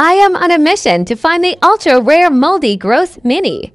I am on a mission to find the ultra rare moldy gross mini.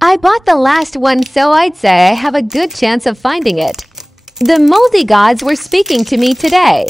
I bought the last one so I'd say I have a good chance of finding it. The moldy gods were speaking to me today.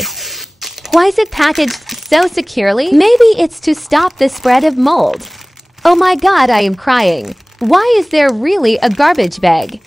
Why is it packaged so securely? Maybe it's to stop the spread of mold. Oh my god, I am crying. Why is there really a garbage bag?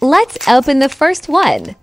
Let's open the first one.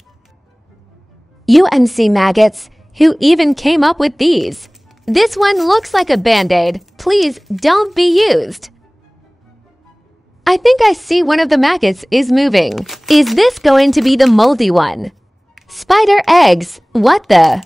UNC maggots, who even came up with these? This one looks like a band-aid. Please don't be used. I think I see one of the maggots is moving. Is this going to be the moldy one? Spider eggs, what the?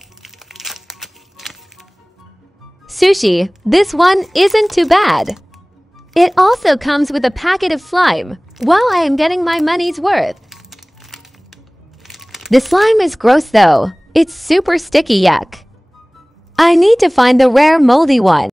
Sushi, this one isn't too bad. It also comes with a packet of slime. Well, I am getting my money's worth. The slime is gross though. It's super sticky yuck. I need to find the rare moldy one.